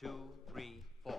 two, three, four.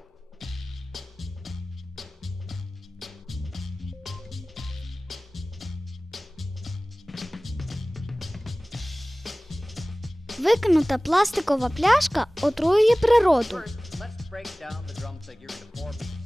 Викинута пластикова пляшка отруює природу. Let's break down the drum figure into four beats.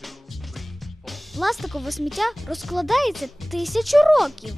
Two, three, four. Пластикове сміття розкладається тисячу років.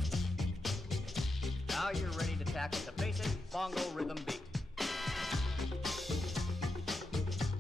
Now you're ready to tackle the basic bongo rhythm beat.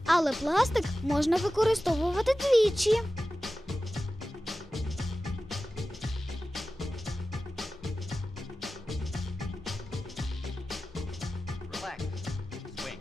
Але пластик можна використовувати двічі. Relax. Swing.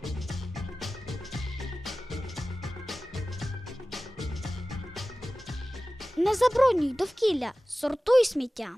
Не забруднюй довкілля, сортуй сміття.